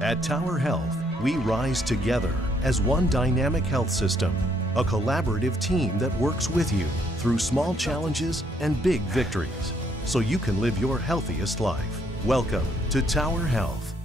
At Tower Health, we rise together as one dynamic health system, a collaborative team that works with you through small challenges and big victories so you can live your healthiest life. Welcome to Tower Health.